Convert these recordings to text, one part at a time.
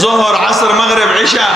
জোহর, আসর, মাগরেব, ইশা,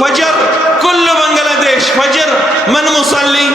ফজর, কুল্লু বাংলাদেশ, ফজর, মান মুসাল্লি,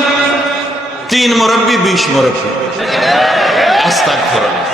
তিন মুরব্বি, বিশ মুরব্বি। আস্তাগফিরুল্লাহ।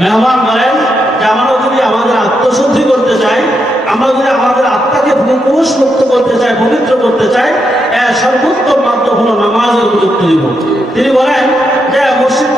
মেহমান বলেন যে আমরা যদি আমাদের আত্মশুদ্ধি করতে চাই, আমরা যদি আমাদের আত্মাকে ভূমিপুরুষ মুক্ত করতে চাই, পবিত্র করতে চাই সর্বোত্তম মাধ্যম হলো নামাজের উপযুক্ত জীবন। তিনি বলেন যে মসজিদ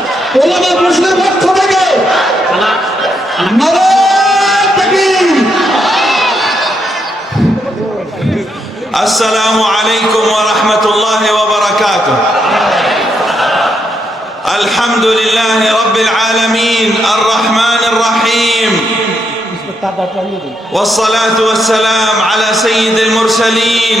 والصلاة والسلام على سيد المرسلين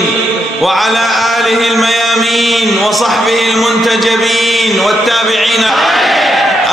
وعلى آله الميامين وصحبه المنتجبين والتابعين.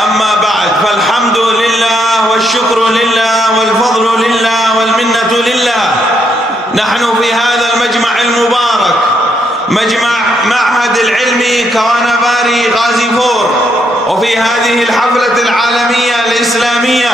أما بعد فالحمد لله والشكر لله والفضل لله والمنة لله. نحن في هذا المجمع المبارك مجمع معهد العلم كوانباري غازي فور وفي هذه الحفلة العالمية الإسلامية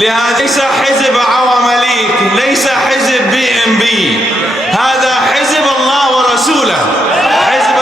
لهذا ليس حزب عوامليك ليس حزب بي إم بي. هذا حزب الله ورسوله. حزب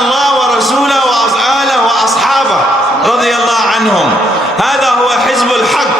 الله ورسوله وآله وأصحابه رضي الله عنهم. هذا هو حزب الحق.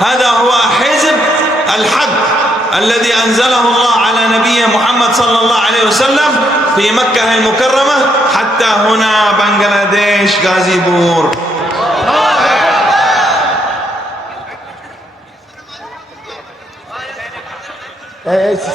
هذا هو حزب الحق الذي أنزله الله على نبيه محمد صلى الله عليه وسلم في مكة المكرمة حتى هنا بنغلاديش غازي بور. সম্মানিত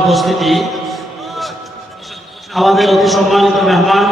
উপস্থিতি, আমাদের অতি সম্মানিত মেহমান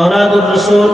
আওরাদুর রসুল,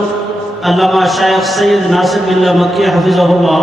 আল্লামা শায়েখ সৈয়দ নাসির মক্কি, হাফিজাহুল্লাহ।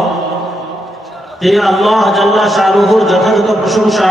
তিনি আল্লাহ জাল্লা শাহরুহুর যথাযথ প্রশংসা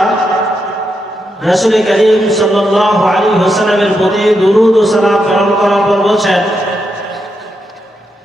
রসুল করিম সাল্লাহ আলী হোসালামের প্রতি দুরুদ ও সালাম প্রেরণ করার পর বলছেন,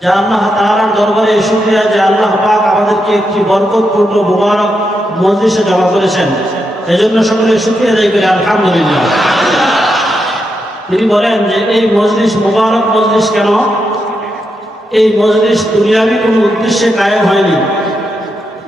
যে আল্লাহ তাআলার দরবারে শুকরিয়া, যে আল্লাহ পাক আমাদেরকে একটি বরকতপূর্ণ, মুবারক মজলিসে জমা করেছেন। এজন্য সকলে শুকরিয়া আলহামদুলিল্লাহ। তিনি বলেন যে, এই মজলিস, মুবারক মজলিস কেন? এই মজলিস দুনিয়াবি কোনো উদ্দেশ্যে কায়েম হয়নি।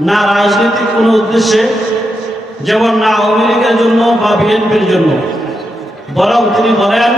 না রাজনৈতিক কোনো উদ্দেশ্যে যেমন না আওয়ামী লীগের জন্য বা বিএনপির জন্য। বরং তিনি বলেন,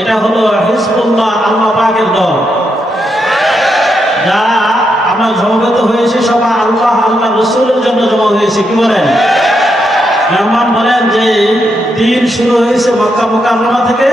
এটা হলো হিজবুল্লাহ আল্লাহ পাকের দল। যা আমরা জমাগত হয়েছে সবাই আল্লাহ আল্লাহ রসুলের জন্য জমা হয়েছে। কি বলেন? মেহমান বলেন যে দিন শুরু হয়েছে মক্কা মোকাররমা থেকে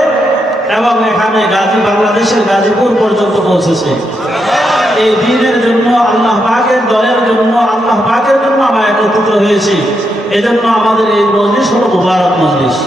এবং এখানে গাজী বাংলাদেশের গাজীপুর পর্যন্ত পৌঁছেছে। এই দিনের জন্য আল্লাহ পাকের দলের জন্য, আল্লাহ পাকের জন্য আমরা একত্রিত হয়েছি। এজন্য আমাদের এই মজলিস হলো মুবারক মজলিস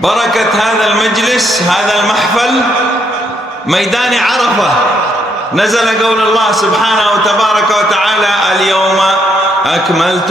بركة هذا المجلس هذا المحفل ميدان عرفة نزل قول الله سبحانه وتبارك وتعالى اليوم أكملت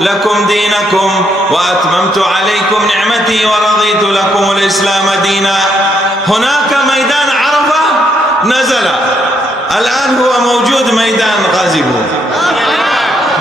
لكم دينكم وأتممت عليكم نعمتي ورضيت لكم الإسلام دينا هناك ميدان عرفة نزل الآن هو موجود ميدان غازبون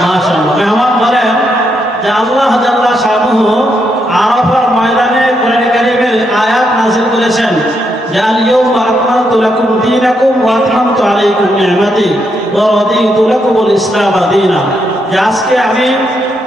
মাশাআল্লাহ মেহমান বলেন আল্লাহ আরাফার ময়দানে আয়াত করেছেন আজকে আমি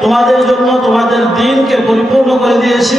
তোমাদের জন্য তোমাদের দিনকে পরিপূর্ণ করে দিয়েছি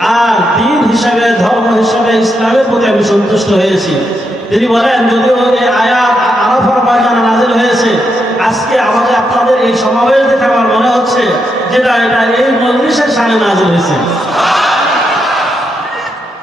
আর দিন হিসাবে, ধর্ম হিসাবে ইসলামের প্রতি আমি সন্তুষ্ট হয়েছি। তিনি বলেন, যদিও এই আয়াত আরাফার ময়দানে নাজিল হয়েছে, আজকে আমাদের আপনাদের এই সমাবেশ হচ্ছে যেটা এটা এই মজলিসের সামনে নাজিল হয়েছে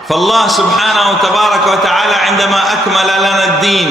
فالله سبحانه وتبارك وتعالى عندما أكمل لنا الدين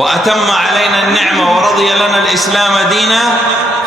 وأتم علينا النعمة ورضي لنا الإسلام دينا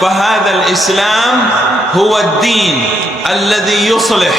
فهذا الإسلام هو الدين الذي يصلح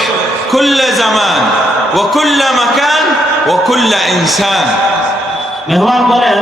كل زمان وكل مكان وكل إنسان মেহমান বলেন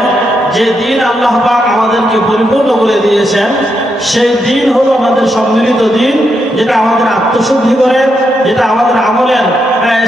যে দিন আল্লাহ পাক আমাদেরকে পরিপূর্ণ করে দিয়েছেন সেই দিন হলো আমাদের সম্মিলিত দিন যেটা আমাদের আত্মশুদ্ধি করে যেটা আমাদের আমলের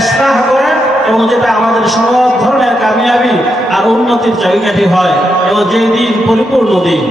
ইস্তাহ করে এবং যেটা আমাদের সব ধরনের কামিয়াবি আর উন্নতির চাবিকাঠি হয় এবং যে দিন পরিপূর্ণ দিন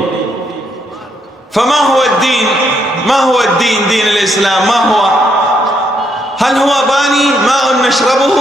فما هو الدين ما هو الدين دين الإسلام ما هو هل هو باني ماء نشربه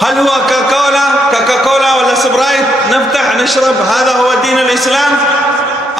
هل هو كاكولا كاكاكولا ولا سبرايت نفتح نشرب هذا هو دين الإسلام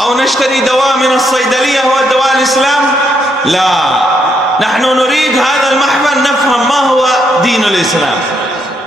أو نشتري دواء من الصيدلية هو دواء الإسلام لا نحن نريد هذا المحفل نفهم ما هو دين الإسلام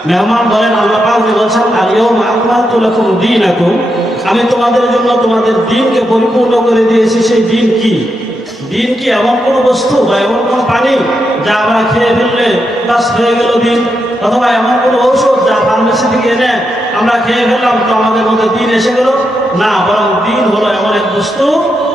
মেহমান বলেন আল্লাহ পাক যে বলছেন আলিয়াউমা আকমালতু লাকুম দীনাকুম আমি তোমাদের জন্য তোমাদের দিনকে পরিপূর্ণ করে দিয়েছি সেই দিন কি দিন কি এমন কোন বস্তু বা এমন কোন পানি যা আমরা খেয়ে ফেললে বাস হয়ে গেল দিন অথবা এমন কোন ঔষধ যা ফার্মেসি থেকে এনে আমরা খেয়ে ফেললাম তো আমাদের মধ্যে দিন এসে গেল না বরং দিন হলো এমন এক বস্তু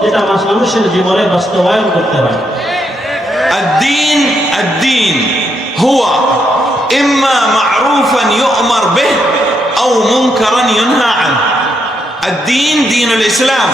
যেটা মাস- মানুষের জীবনে বাস্তবায়ন করতে হয় الدين الدين هو إما معروفا يؤمر به أو منكرا ينهى عنه الدين دين الإسلام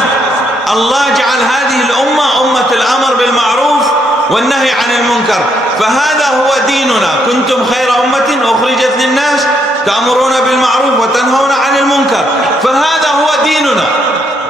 الله جعل هذه الأمة أمة الأمر بالمعروف والنهي عن المنكر فهذا هو ديننا كنتم خير أمة أخرجت للناس تأمرون بالمعروف وتنهون عن المنكر فهذا هو ديننا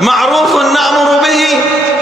معروف نأمر به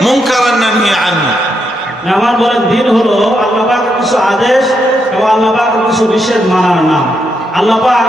منكرا ننهي عنه আমার বলেন দিন হলো আল্লাহ পাকের কিছু আদেশ এবং আল্লাহ পাকের কিছু নিষেধ মানার নাম আল্লাহ পাক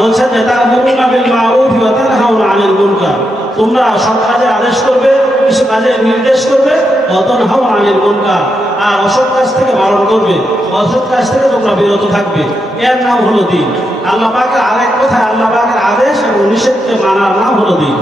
বলছেন যে তারা মুমিনা বিল মারুফ ওয়া তানহাউনা আনিল মুনকার তোমরা সৎ কাজে আদেশ করবে কিছু কাজে নির্দেশ করবে ওয়া তানহাউনা আনিল মুনকার আর অসৎ কাজ থেকে বারণ করবে অসৎ কাজ থেকে তোমরা বিরত থাকবে এর নাম হলো দিন আল্লাহ পাকের আরেক কথায় আল্লাহ পাকের আদেশ এবং নিষেধকে মানার নাম হলো দিন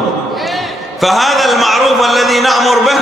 فهذا المعروف الذي نأمر به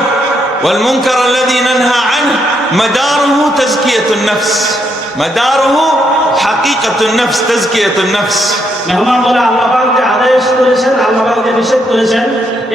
والمنكر الذي ننهى عنه مداره تزكية النفس مداره حقيقة النفس تزكية النفس মেহমান বলে আল্লাহ পাক যে আদেশ করেছেন আল্লাহ পাক যে নিষেধ করেছেন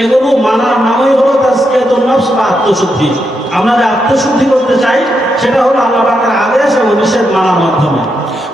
এগুলো মানার নামই হলো তাজকিয়াতুন নফস বা আত্মশুদ্ধি আমরা যে আত্মশুদ্ধি করতে চাই সেটা হলো আল্লাহ পাকের আদেশ এবং নিষেধ মানার মাধ্যমে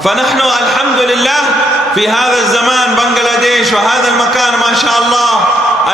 فنحن الحمد لله في هذا الزمان بنغلاديش وهذا المكان ما شاء الله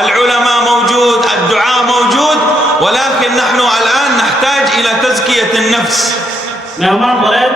العلماء موجود الدعاء موجود ولكن نحن الآن نحتاج إلى تزكية النفس মেহমান বলেন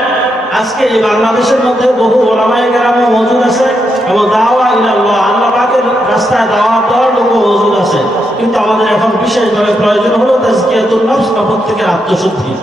আজকে এই বাংলাদেশের মধ্যে বহু ওলামাই গ্রামে মজুদ আছে এবং দাওয়া ইলাল্লাহ আল্লাহ পাকের রাস্তায় দাওয়া দেওয়ার লোকও মজুদ আছে কিন্তু আমাদের এখন বিশেষভাবে প্রয়োজন হলো তাজকিয়াতুন নফস বা প্রত্যেকের আত্মশুদ্ধি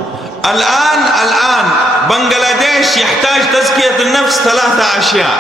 الآن الآن بنغلاديش يحتاج تزكية النفس ثلاثة أشياء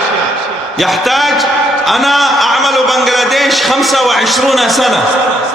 يحتاج أنا أعمل بنغلاديش 25 سنة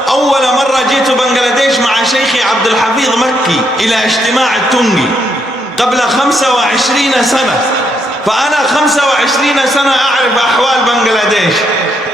أول مرة جيت بنغلاديش مع شيخي عبد الحفيظ مكي إلى اجتماع التونجي قبل 25 سنة فأنا 25 سنة أعرف أحوال بنغلاديش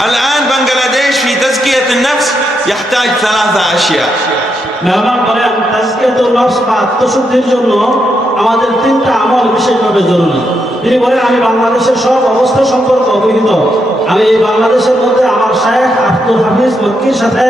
الآن بنغلاديش في تزكية النفس يحتاج ثلاثة أشياء মেহমান বলেন তাজকিয়াতুল নফস বা আত্মশুদ্ধির জন্য আমাদের তিনটা আমল বিশেষভাবে জরুরি তিনি বলেন আমি বাংলাদেশের সব অবস্থা সম্পর্কে অবহিত আমি এই বাংলাদেশের মধ্যে আমার শায়েখ আব্দুল হাফিজ মক্কির সাথে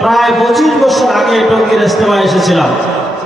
প্রায় পঁচিশ বছর আগে টঙ্গির ইস্তেমায় এসেছিলাম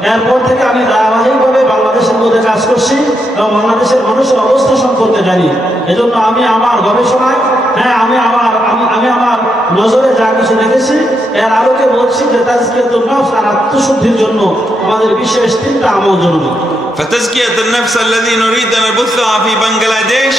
এরপর থেকে আমি ধারাবাহিকভাবে বাংলাদেশের মধ্যে কাজ করছি এবং বাংলাদেশের মানুষের অবস্থা সম্পর্কে জানি এজন্য আমি আমার গবেষণায় হ্যাঁ আমি আমার আমি আমি আমার নজরে যা কিছু দেখেছি এর আলোকে বলছি যে তাজকিয়াতুল নফস আর আত্মশুদ্ধির জন্য আমাদের বিশেষ তিনটা আমল জরুরি فتزكية النفس الذي نريد أن نبثها في بنغلاديش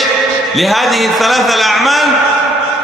لهذه الثلاثة الأعمال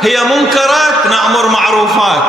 هي منكرات نأمر معروفات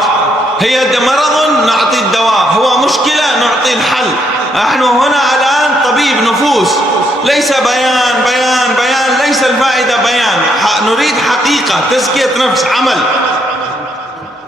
هي د- مرض نعطي الدواء هو مشكلة نعطي الحل نحن هنا الآن طبيب نفوس ليس بيان بيان بيان ليس الفائدة بيان ح- نريد حقيقة تزكية نفس عمل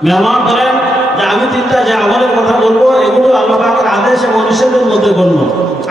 মেহমান বলেন যে আমি তিনটা যে আমলের কথা বলবো এগুলো আল্লাহ পাকের আদেশ এবং নিষেধের মধ্যে গণ্য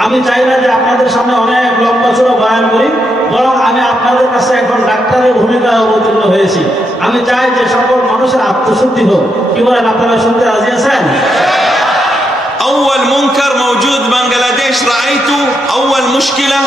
আমি চাই না যে আপনাদের সামনে অনেক লম্বা চূড়া বয়ান করি বরং আমি আপনাদের কাছে এখন ডাক্তারের ভূমিকা অবতীর্ণ হয়েছি আমি চাই যে সকল মানুষের আত্মশুদ্ধি হোক কি বলেন আপনারা শুনতে রাজি আছেন أول منكر موجود بنغلاديش رأيته أول مشكلة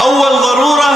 أول ضرورة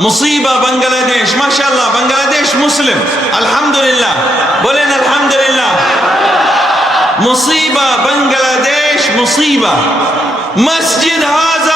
مصيبة بنغلاديش ما شاء الله بنغلاديش مسلم الحمد لله بولين الحمد لله مصيبة بنغلاديش مصيبة مسجد هزار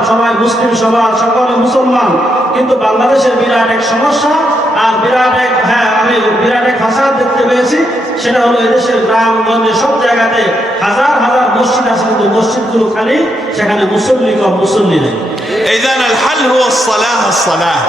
সবাই মুসলিম সমাজ সকলে মুসলমান কিন্তু বাংলাদেশের বিরাট এক সমস্যা আর বিরাট এক হ্যাঁ আমি বিরাট এক ফাসাদ দেখতে পেয়েছি সেটা হলো এদেশের গ্রাম গঞ্জে সব জায়গাতে হাজার হাজার মসজিদ আছে কিন্তু মসজিদগুলো খালি সেখানে মুসল্লি কম মুসল্লি নেই اذا الحل هو الصلاه الصلاه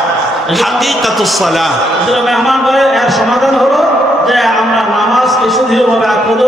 حقيقه الصلاه এজন্য মেহমান বলে এর সমাধান হলো যে আমরা নামাজকে সুদৃঢ়ভাবে আঁকড়ে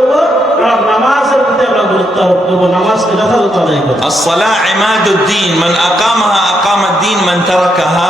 আমরা গুরুত্ব আরোপ করবো নামাজকে যথাযথ আদায় করবো الصلاه عماد الدين من اقامها اقام الدين من تركها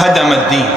هدم الدين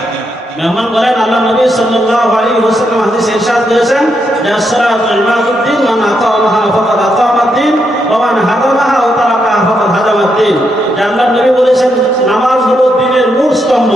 মেহমান বলেন আল্লাহ নবী সাল্লাল্লাহু আলাইহি ওয়াসাল্লাম হাদিসে ইরশাদ করেছেন যে আসসালাতু ইমাদুদ্দিন মান আকামাহা ফাকাদ আকামাদ্দিন ওয়া মান হাদামাহা ওয়া তারাকাহা ফাকাদ হাদামাদ্দিন যে আল্লাহ নবী বলেছেন নামাজ হলো দ্বীনের মূল স্তম্ভ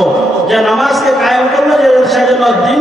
যে নামাজকে কায়েম করলো যে সেজন্য দিনকে মহান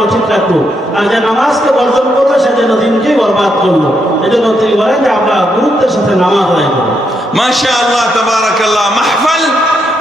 রাখলো ঠিক রাখলো আর যে নামাজকে বর্জন করলো সেজন্য দিনকেই বরবাদ করলো এজন্য তিনি বলেন যে আমরা গুরুত্বের সাথে নামাজ আদায় করবো ما شاء الله تبارك الله محفل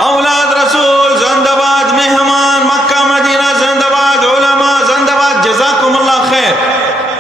اولاد رسول زندباد مهمان مكه مدينه زندباد علماء زندباد جزاكم الله خير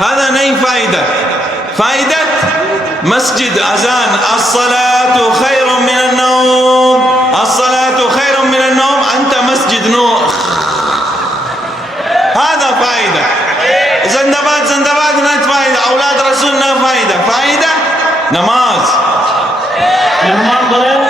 هذا ني فائده فائده مسجد اذان الصلاه خير নামাজ। মেহমান বলেন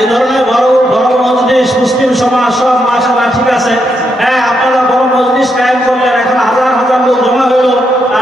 এই ধরনের বড় বড় মজলিস, মুসলিম সমাজ সব মাসাল্লাহ ঠিক আছে। হ্যাঁ আপনারা বড় মজলিস কায়েম করলেন, এখন হাজার হাজার লোক জমা হইল।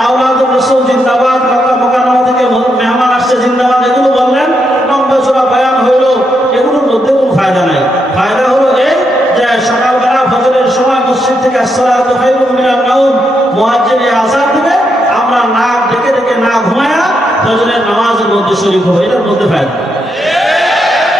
আওলাদুর রসুল জিন্দাবাদ, মক্কা মোকারমা থেকে মেহমান আসছে জিন্দাবাদ, এগুলো বললেন, নব্বই চোরা বয়ান হইল। এগুলোর মধ্যে কোনো ফায়দা নাই। ফায়দা হলো এই যে সকালবেলা ফজরের সময় মসজিদ থেকে আসসালাত খাইরুল মিনাল নাউম মুয়াজ্জিন আজান দিবে। আমরা না ডেকে ডেকে না ঘুমায়া ফজরের নামাজের মধ্যে শরীক হবো এটার মধ্যে ফায়দা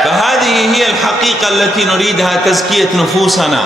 فهذه هي الحقيقة التي نريدها تزكية نفوسنا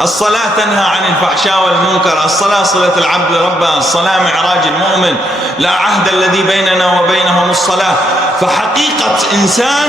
الصلاة تنهى عن الفحشاء والمنكر الصلاة صلة العبد ربه الصلاة معراج المؤمن لا عهد الذي بيننا وبينهم الصلاة فحقيقة إنسان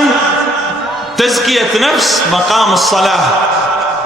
تزكية نفس مقام الصلاة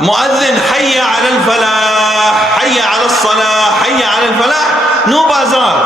مؤذن حي على الفلاح حي على الصلاة حي على الفلاح نو بازار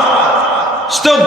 ستوب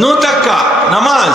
নুতাক্কা নামাজ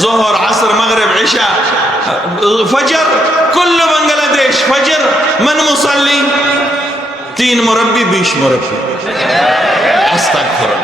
জোহর আসর মাগরেব এশা ফজর কুল্ল বাংলাদেশ ফজর মন মুসাল্লি তিন মুরব্বি বিশ মুরব্বি আস্তাক করেন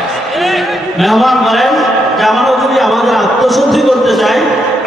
মেহমান বলেন যে আমরা যদি আমাদের আত্মশুদ্ধি করতে চাই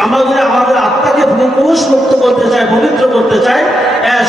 আমরা যদি আমাদের আত্মাকে নিকুশ মুক্ত করতে চাই পবিত্র করতে চাই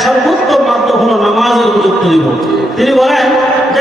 সর্বোত্তম মাধ্যম হলো নামাজের উপযুক্ত জীবন তিনি বলেন যে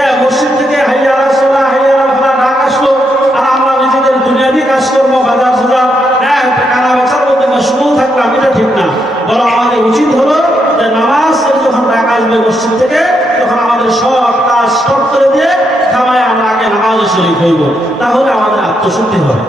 আসবে থেকে তখন আমাদের সব কাজ সব করে দিয়ে খামায় আমরা আগে নামাজ শরীফ হইব, তাহলে আমাদের আত্মশুদ্ধি হবে।